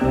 Ми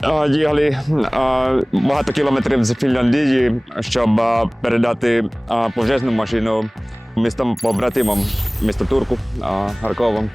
а, їхали а, багато кілометрів з Фінляндії, щоб а, передати а, пожежну машину містам побратимам, місто Турку, а, Харковом.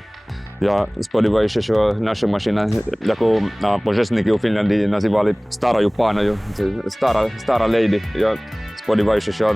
Я сподіваюся, що наша машина, яку пожежники у Фінляндії називали старою паною, це стара, стара леді. Я сподіваюся, що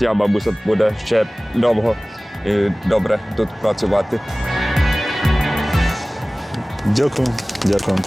ця бабуся буде ще довго і добре тут працювати. Дякую, дякую.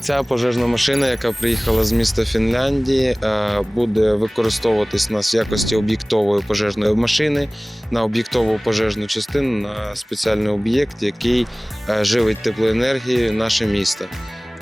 Ця пожежна машина, яка приїхала з міста Фінляндії, е, буде використовуватись у нас в якості об'єктової пожежної машини на об'єктову пожежну частину на спеціальний об'єкт, який е, живить теплоенергією наше місто.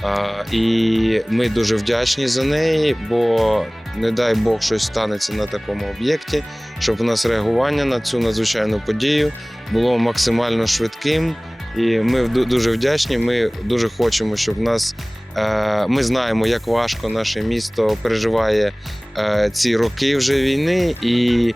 Е, І ми дуже вдячні за неї, бо не дай Бог щось станеться на такому об'єкті, щоб у нас реагування на цю надзвичайну подію було максимально швидким. І ми дуже вдячні. Ми дуже хочемо, щоб в нас е, ми знаємо, як важко наше місто переживає е, ці роки вже війни, і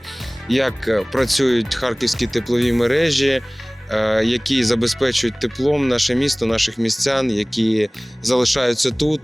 як працюють харківські теплові мережі, е, які забезпечують теплом наше місто, наших містян, які залишаються тут,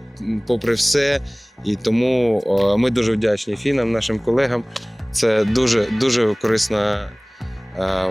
попри все. І тому ми дуже вдячні фінам, нашим колегам. Це дуже дуже корисна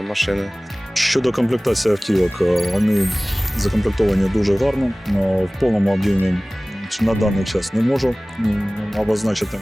машина. Щодо комплектації автівок, е, вони закомплектовані дуже гарно. але В повному об'ємі на даний час не можу обозначити.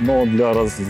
Но для роз-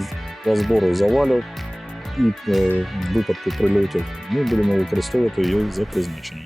розбору завалів і е, випадку прильотів ми будемо використовувати її за призначенням.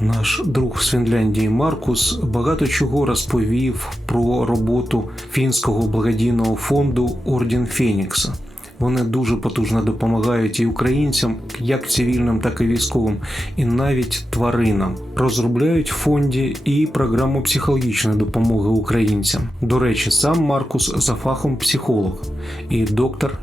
Наш друг з Фінляндії Маркус багато чого розповів про роботу фінського благодійного фонду Орден Фенікса. Вони дуже потужно допомагають і українцям, як цивільним, так і військовим, і навіть тваринам. Розробляють в фонді і програму психологічної допомоги українцям. До речі, сам Маркус за фахом психолог і доктор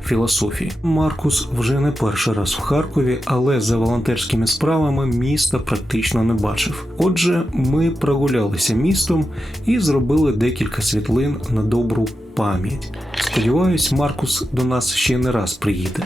філософії. Маркус вже не перший раз в Харкові, але за волонтерськими справами міста практично не бачив. Отже, ми прогулялися містом і зробили декілька світлин на добру пам'ять. Сподіваюсь, Маркус до нас ще не раз приїде.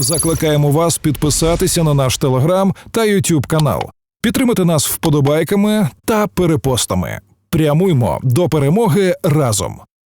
Закликаємо вас підписатися на наш телеграм та Ютуб канал, підтримати нас вподобайками та перепостами. Прямуймо до перемоги разом.